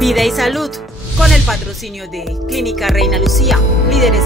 Vida y salud, con el patrocinio de Clínica Reina Lucía, líderes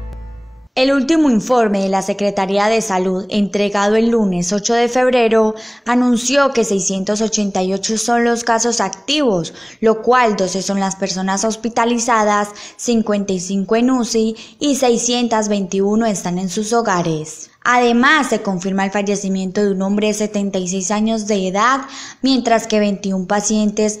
El último informe de la Secretaría de Salud, entregado el lunes 8 de febrero, anunció que 688 son los casos activos, lo cual 12 son las personas hospitalizadas, 55 en UCI y 621 están en sus hogares. Además, se confirma el fallecimiento de un hombre de 76 años de edad, mientras que 21 pacientes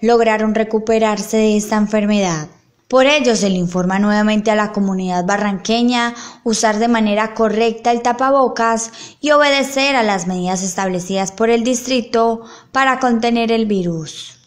lograron recuperarse de esta enfermedad. Por ello, se le informa nuevamente a la comunidad barranqueña usar de manera correcta el tapabocas y obedecer a las medidas establecidas por el distrito para contener el virus.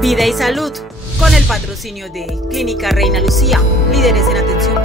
Vida y salud, con el patrocinio de Clínica Reina Lucía, líderes en atención